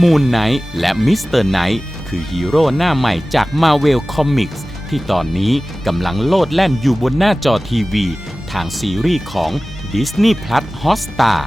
มูนไนท์และมิสเตอร์ไนท์คือฮีโร่หน้าใหม่จาก Marvel Comics ที่ตอนนี้กำลังโลดแล่นอยู่บนหน้าจอทีวี ทางซีรีส์ของ Disney Plus Hotstar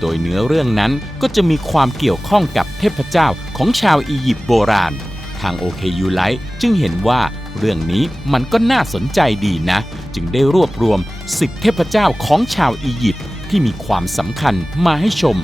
โดยเนื้อเรื่องนั้นก็จะมีความเกี่ยวข้องกับเทพเจ้าของชาวอียิปต์โบราณ ทาง OK u l i จึงเห็นว่าเรื่องนี้มันก็น่าสนใจดีนะ จึงได้รวบรวม10เทพเจ้าของชาวอียิปต์ที่มีความสำคัญมาให้ชม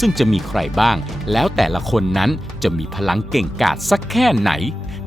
ซึ่งจะมีใครบ้าง แล้วแต่ละคนนั้นจะมีพลังเก่งกาจสักแค่ไหน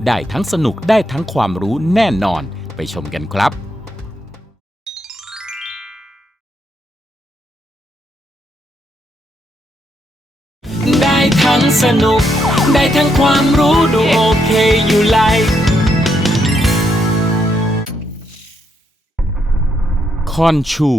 ได้ทั้งสนุกได้ทั้งความรู้แน่นอนไปชมกันครับได้ทั้งสนุก ได้ทั้งความรู้ดูโอเคอยู่ไลคอนชู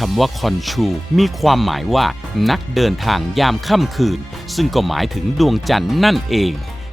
คำว่าคอนชู มีความหมายว่านักเดินทางยามค่ำคืน ซึ่งก็หมายถึงดวงจันทร์นั่นเอง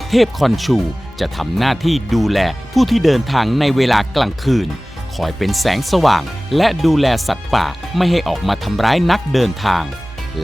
เทพคอนชูจะทำหน้าที่ดูแลผู้ที่เดินทางในเวลากลางคืน คอยเป็นแสงสว่าง และดูแลสัตว์ป่าไม่ให้ออกมาทำร้ายนักเดินทาง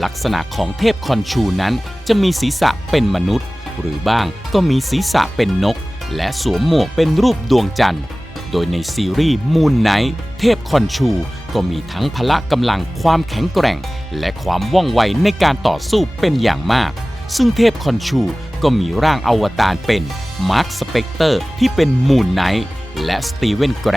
ลักษณะของเทพคอนชูนั้นจะมีศีรษะเป็นมนุษย์ หรือบ้างก็มีศีรษะเป็นนก และสวมหมวกเป็นรูปดวงจันทร์ โดยในซีรีส์มูนไนท์เทพคอนชู ก็มีทั้งพละกำลังความแข็งแกร่ง และความว่องไวในการต่อสู้เป็นอย่างมาก ซึ่งเทพคอนชูก็มีร่างอวตารเป็นมาร์คสเปกเตอร์ที่เป็นมูนไนท์และสตีเวนแกร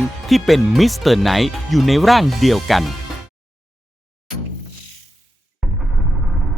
นท์ที่เป็นมิสเตอร์ไนท์อยู่ในร่างเดียวกัน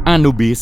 อานูบิส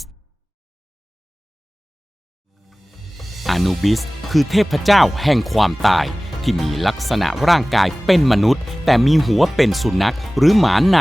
อานูบิสคือเทพเจ้าแห่งความตาย ที่มีลักษณะร่างกายเป็นมนุษย์ แต่มีหัวเป็นสุนัขหรือหมาใน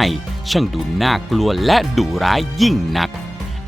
ช่างดูน่ากลัวและดุร้ายยิ่งนัก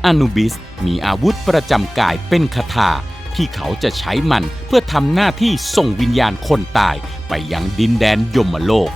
อานูบิสมีอาวุธประจำกายเป็นคาถาที่เขาจะใช้มันเพื่อทำหน้าที่ส่งวิญญาณคนตายไปยังดินแดนยมโลก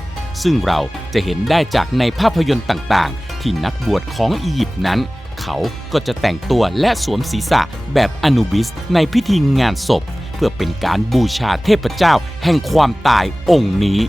ซึ่งเราจะเห็นได้จากในภาพยนตร์ต่างๆ ที่นักบวชของอียิปต์นั้น เขาก็จะแต่งตัวและสวมศีรษะแบบอนูบิสในพิธีงานศพ เพื่อเป็นการบูชาเทพเจ้าแห่งความตายองค์นี้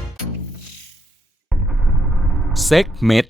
เซ็กเมต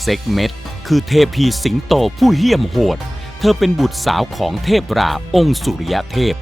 เซ็กเมตคือเทพีสิงโตผู้เหี้ยมโหด เธอเป็นบุตรสาวของเทพราองค์สุริยเทพ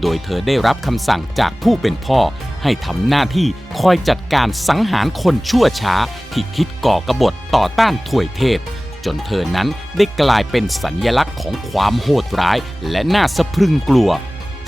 โดยเธอได้รับคำสั่งจากผู้เป็นพ่อ ให้ทำหน้าที่คอยจัดการสังหารคนชั่วช้า ที่คิดก่อกบฏต่อต้านถวยเทพ จนเธอนั้นได้กลายเป็นสัญญลักษณ์ของความโหดร้ายและน่าสะพรึงกลัว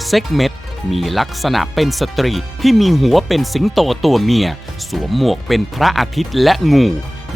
เซ็กเมตมีลักษณะเป็นสตรีที่มีหัวเป็นสิงโตตัวเมีย สวมหมวกเป็นพระอาทิตย์และงู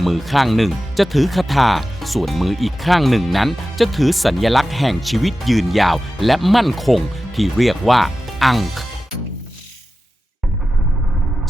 มือข้างหนึ่งจะถือคาถาส่วนมืออีกข้างหนึ่งนั้น จะถือสัญญลักษณ์แห่งชีวิตยืนยาวและมั่นคงที่เรียกว่า อังค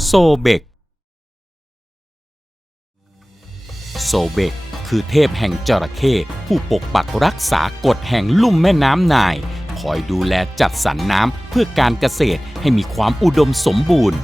โซเบกโซเบก คือเทพแห่งจระเข้ผู้ปกปักรักษากฎแห่งลุ่มแม่น้ำนาย คอยดูแลจัดสรรน้ำเพื่อการเกษตรให้มีความอุดมสมบูรณ์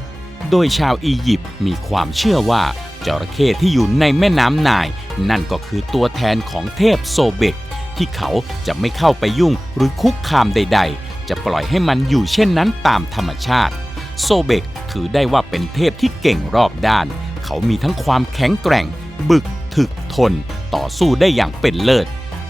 โดยชาวอียิปต์มีความเชื่อว่าจระเข้ที่อยู่ในแม่น้ำนาย นั่นก็คือตัวแทนของเทพโซเบก ที่เขาจะไม่เข้าไปยุ่งหรือคุกคามใด ๆ จะปล่อยให้มันอยู่เช่นนั้นตามธรรมชาติ โซเบกถือได้ว่าเป็นเทพที่เก่งรอบด้าน เขามีทั้งความแข็งแกร่ง บึก ถึกทนต่อสู้ได้อย่างเป็นเลิศ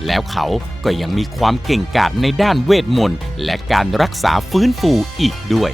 แล้วเขาก็ยังมีความเก่งกาจในด้านเวทมนต์และการรักษาฟื้นฟูอีกด้วย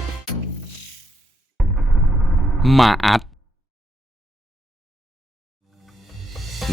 มาอัต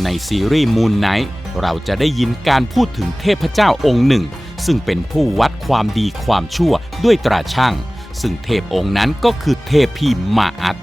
ในซีรีส์มูนไนท์เราจะได้ยินการพูดถึงเทพเจ้าองค์หนึ่ง ซึ่งเป็นผู้วัดความดีความชั่วด้วยตราช่าง ซึ่งเทพองค์นั้นก็คือเทพีมาอัต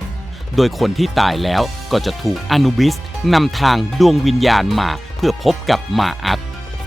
โดยคนที่ตายแล้วก็จะถูกอนุบิสนำทางดวงวิญญาณมาเพื่อพบกับมาอัต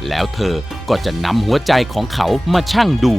แล้วเธอก็จะนำหัวใจของเขามาชั่งดู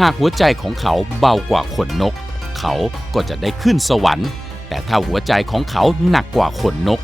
หากหัวใจของเขาเบากว่าขนนก เขาก็จะได้ขึ้นสวรรค์ แต่ถ้าหัวใจของเขาหนักกว่าขนนก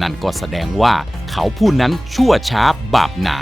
นั่นก็แสดงว่าเขาผู้นั้นชั่วช้าบาปหนา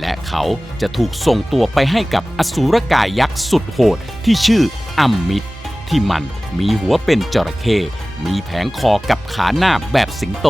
และเขาจะถูกส่งตัวไปให้กับอสูรกายยักษ์สุดโหดที่ชื่ออัมมิดที่มันมีหัวเป็นจระเข้ มีแผงคอกับขาหน้าแบบสิงโต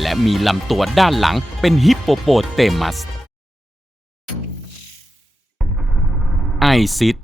และมีลำตัวด้านหลังเป็นฮิปโปโปเตมัส ไอซิด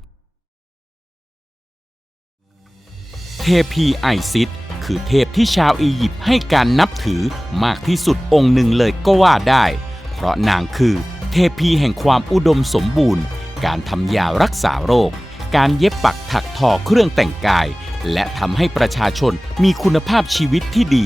เทพีไอซิดคือเทพที่ชาวอียิปต์ให้การนับถือมากที่สุดองค์หนึ่งเลยก็ว่าได้ เพราะนางคือเทพีแห่งความอุดมสมบูรณ์ การทำยารักษาโรค การเย็บปักถักทอเครื่องแต่งกาย และทำให้ประชาชนมีคุณภาพชีวิตที่ดี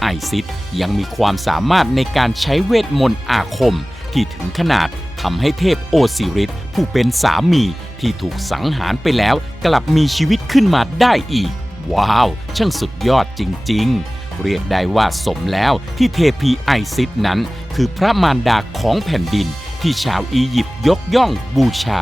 ไอซิสยังมีความสามารถในการใช้เวทมนต์อาคม ที่ถึงขนาดทำให้เทพโอซิริสผู้เป็นสามีที่ถูกสังหารไปแล้วกลับมีชีวิตขึ้นมาได้อีก ว้าว ช่างสุดยอดจริง ๆ เรียกได้ว่าสมแล้วที่เทพีไอซิสนั้น คือพระมารดาของแผ่นดินที่ชาวอียิปต์ยกย่องบูชา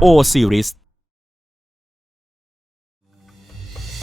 โอซิริส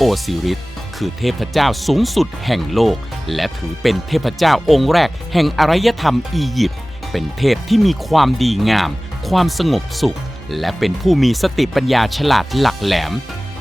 โอซิริสคือเทพเจ้าสูงสุดแห่งโลก และถือเป็นเทพเจ้าองค์แรกแห่งอารยธรรมอียิปต์เป็นเทพที่มีความดีงาม ความสงบสุข และเป็นผู้มีสติปัญญาฉลาดหลักแหลม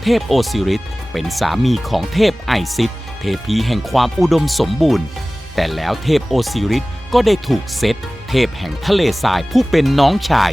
เทพโอซิริสเป็นสามีของเทพไอซิสเทพีแห่งความอุดมสมบูรณ์ แต่แล้วเทพโอซิริสก็ได้ถูกเซตเทพแห่งทะเลทรายผู้เป็นน้องชาย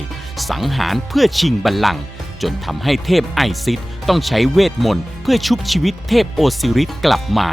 สังหารเพื่อชิงบัลลังก์จนทำให้เทพไอซิส ต้องใช้เวทมนต์เพื่อชุบชีวิตเทพโอซิริสกลับมา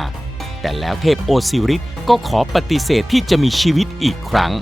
แต่แล้วเทพโอซิริสก็ขอปฏิเสธที่จะมีชีวิตอีกครั้ง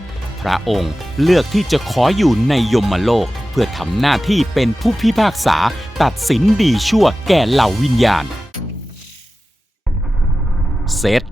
พระองค์เลือกที่จะขออยู่ในยมโลก เพื่อทำหน้าที่เป็นผู้พิพากษาตัดสินดีชั่วแก่เหล่าวิญญาณเซต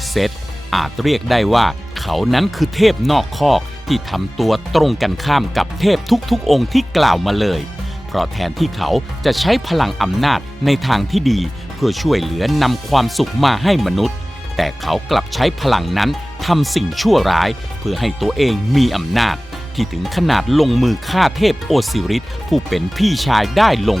เซตอาจเรียกได้ว่าเขานั้นคือเทพนอกคอก ที่ทำตัวตรงกันข้ามกับเทพทุกๆ องค์ที่กล่าวมาเลย เพราะแทนที่เขาจะใช้พลังอำนาจในทางที่ดี เพื่อช่วยเหลือนำความสุขมาให้มนุษย์ แต่เขากลับใช้พลังนั้นทำสิ่งชั่วร้าย เพื่อให้ตัวเองมีอำนาจ ที่ถึงขนาดลงมือฆ่าเทพโอซิริสผู้เป็นพี่ชายได้ลง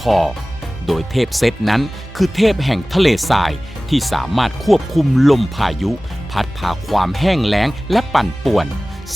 คอ โดยเทพเซตนั้นคือเทพแห่งทะเลทรายที่สามารถควบคุมลมพายุ พัดพาความแห้งแล้งและปั่นป่วน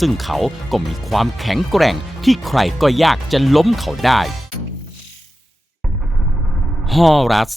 ซึ่งเขาก็มีความแข็งแกร่งที่ใครก็ยากจะล้มเขาได้ ฮอรัส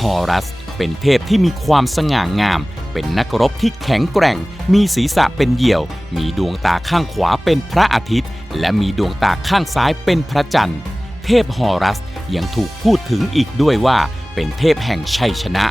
ฮอรัสเป็นเทพที่มีความสง่างาม เป็นนักรบที่แข็งแกร่ง มีศีรษะเป็นเหยี่ยว มีดวงตาข้างขวาเป็นพระอาทิตย์ และมีดวงตาข้างซ้ายเป็นพระจันทร์ เทพฮอรัสยังถูกพูดถึงอีกด้วยว่าเป็นเทพแห่งชัยชนะ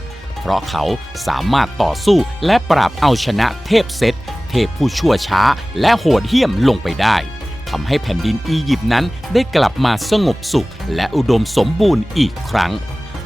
เพราะเขาสามารถต่อสู้และปราบเอาชนะเทพเซตเทพผู้ชั่วช้าและโหดเหี้ยมลงไปได้ทำให้แผ่นดินอียิปต์นั้นได้กลับมาสงบสุข และอุดมสมบูรณ์อีกครั้ง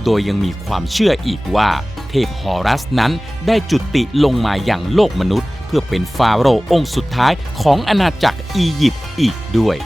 โดยยังมีความเชื่ออีกว่า เทพฮอรัสนั้นได้จุติลงมาอย่างโลกมนุษย์ เพื่อเป็นฟาโรห์องค์สุดท้ายของอาณาจักรอียิปต์อีกด้วย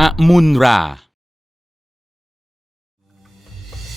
อะมุนรา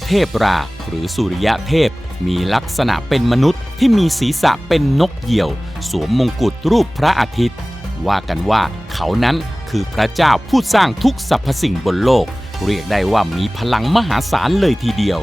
เทพรา หรือสุริยะเทพ มีลักษณะเป็นมนุษย์ที่มีศีรษะเป็นนกเหยี่ยว สวมมงกุฎรูปพระอาทิตย์ ว่ากันว่าเขานั้นคือพระเจ้าผู้สร้างทุกสรรพสิ่งบนโลก เรียกได้ว่ามีพลังมหาศาลเลยทีเดียว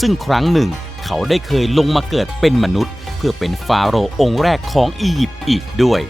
ซึ่งครั้งหนึ่ง เขาได้เคยลงมาเกิดเป็นมนุษย์ เพื่อเป็นฟาโรห์องค์แรกของอียิปต์อีกด้วย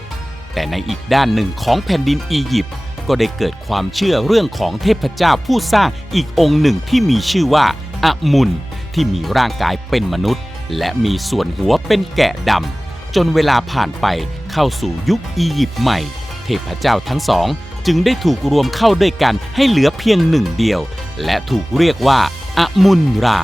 แต่ในอีกด้านหนึ่งของแผ่นดินอียิปต์ก็ได้เกิดความเชื่อเรื่องของเทพเจ้าผู้สร้างอีกองค์หนึ่งที่มีชื่อว่า อะมุนที่มีร่างกายเป็นมนุษย์ และมีส่วนหัวเป็นแกะดำจนเวลาผ่านไปเข้าสู่ยุคอียิปต์ใหม่ เทพเจ้าทั้งสอง จึงได้ถูกรวมเข้าด้วยกันให้เหลือเพียงหนึ่งเดียว และถูกเรียกว่าอะมุนรา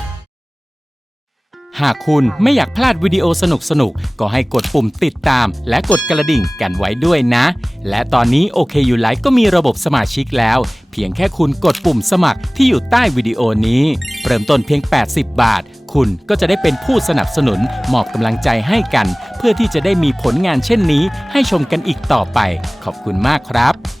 หากคุณไม่อยากพลาดวิดีโอสนุกๆก็ให้กดปุ่มติดตาม และกดกระดิ่งกันไว้ด้วยนะ และตอนนี้ OKU Live ก็มีระบบสมาชิกแล้ว เพียงแค่คุณกดปุ่มสมัครที่อยู่ใต้วิดีโอนี้ เริ่มต้นเพียง 80 บาท คุณก็จะได้เป็นผู้สนับสนุนมอบกำลังใจให้กัน เพื่อที่จะได้มีผลงานเช่นนี้ ให้ชมกันอีกต่อไป ขอบคุณมากครับ